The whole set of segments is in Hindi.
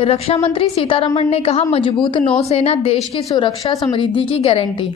रक्षा मंत्री सीतारमण ने कहा, मज़बूत नौसेना देश की सुरक्षा समृद्धि की गारंटी।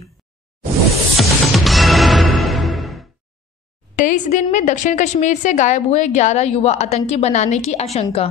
तेईस दिन में दक्षिण कश्मीर से गायब हुए 11 युवा आतंकी बनाने की आशंका।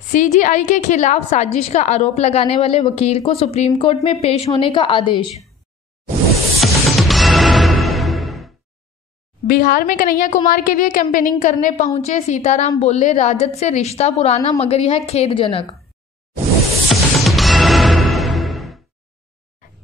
सीजीआई के खिलाफ साजिश का आरोप लगाने वाले वकील को सुप्रीम कोर्ट में पेश होने का आदेश। बिहार में कन्हैया कुमार के लिए कैंपेनिंग करने पहुँचे सीताराम बोले राजद से रिश्ता पुराना, मगर यह खेदजनक।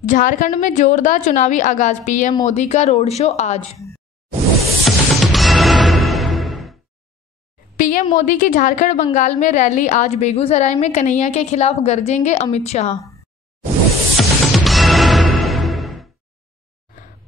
झारखंड में जोरदार चुनावी आगाज़, पीएम मोदी का रोड शो आज। पीएम मोदी की झारखंड बंगाल में रैली आज, बेगूसराय में कन्हैया के खिलाफ गरजेंगे अमित शाह।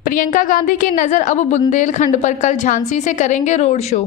प्रियंका गांधी की नज़र अब बुंदेलखंड पर, कल झांसी से करेंगे रोड शो।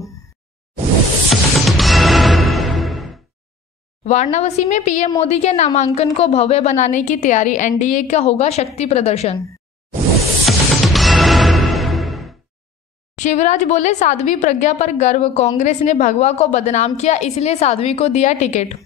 वाराणसी में पीएम मोदी के नामांकन को भव्य बनाने की तैयारी, एनडीए का होगा शक्ति प्रदर्शन। शिवराज बोले, साध्वी प्रज्ञा पर गर्व, कांग्रेस ने भगवा को बदनाम किया, इसलिए साध्वी को दिया टिकट।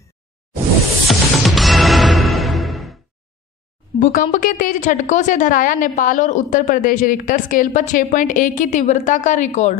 भूकंप के तेज झटकों से धराया नेपाल और उत्तर प्रदेश रिक्टर स्केल पर 6.1 की तीव्रता का रिकॉर्ड।